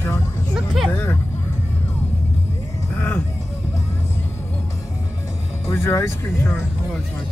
truck. It's Look not at- there. Ah. Where's your ice cream truck? Oh, it's right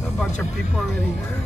there. A bunch of people already there.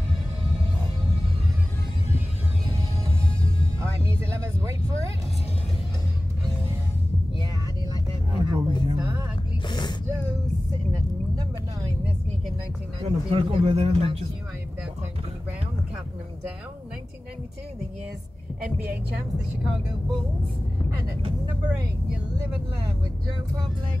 Joe sitting at number nine this week in 1992. Gonna park over there and then just- you, I am downtown Julie Brown, counting them down. 1992, the year's NBA champs, the Chicago Bulls. And at number eight, you live and learn with Joe Public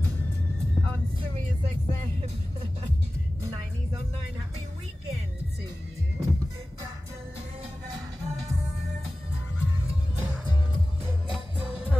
on Sirius XM. 90s on 9. Happy weekend to you.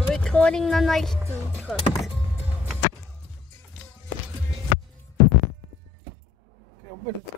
Recording an ice cream truck.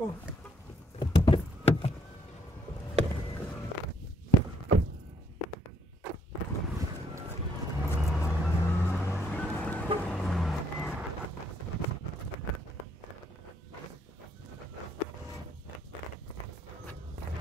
Go.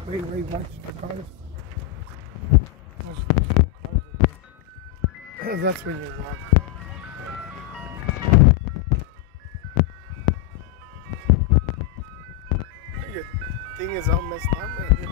Wait, wait, watch the cars. That's when you walk. Your thing is all messed up right here.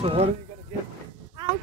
So what are you gonna get? Um,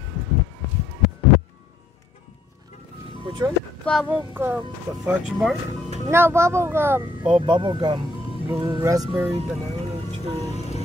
Which one? Bubble gum. The fudge bar? No, bubble gum. Oh, bubble gum. Blue raspberry, banana, cherry.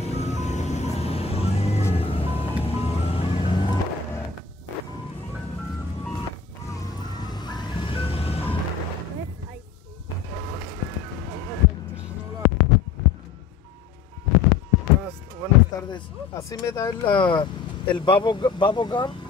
Buenas, buenas tardes. Así me da el, uh, el bubble, bubble gum.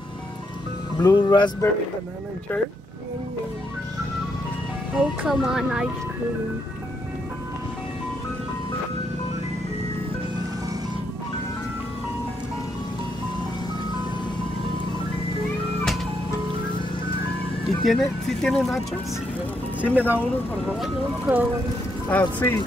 Blue raspberry, banana, and cherry. Oh, come on, ice cream. ¿Y tiene, sí tiene nachos? Sí me da uno, por favor. No. Ah, sí.